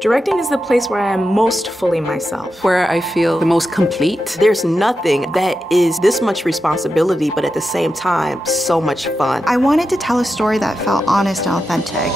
Directing is the place where I am most fully myself. Where I feel the most complete. There's nothing that is this much responsibility, but at the same time, so much fun. I wanted to tell a story that felt honest and authentic.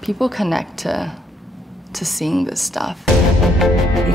People connect to, to seeing this stuff.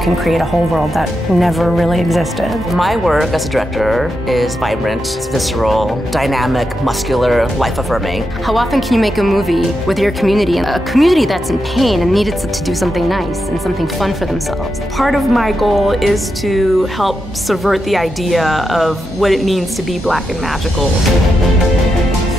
You can create a whole world that never really existed. My work as a director is vibrant, visceral, dynamic, muscular, life affirming. How often can you make a movie with your community, a community that's in pain and needed to do something nice and something fun for themselves? Part of my goal is to help subvert the idea of what it means to be black and magical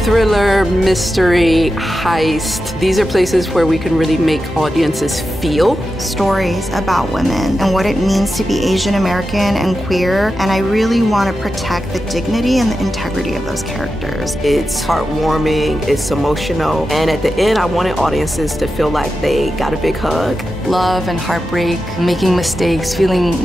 thriller, mystery, heist. These are places where we can really make audiences feel. Stories about women and what it means to be Asian American and queer, and I really want to protect the dignity and the integrity of those characters. It's heartwarming, it's emotional, and at the end, I wanted audiences to feel like they got a big hug. Love and heartbreak, making mistakes, feeling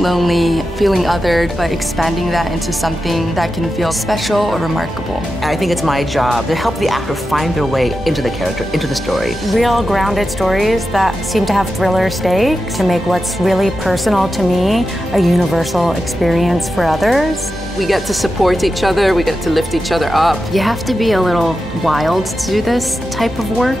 lonely, feeling othered, but expanding that into something that can feel special or remarkable. I think it's my job to help the actor find their way into the character, into the story. Real grounded stories that seem to have thriller stakes to make what's really personal to me a universal experience for others. We get to support each other, we get to lift each other up. You have to be a little wild to do this type of work.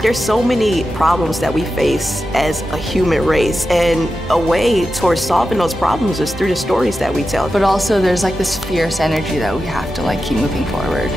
There's so many problems that we face as a human race, and a way towards solving those problems is through the stories that we tell. But also there's like this fierce energy that we have to like keep moving forward.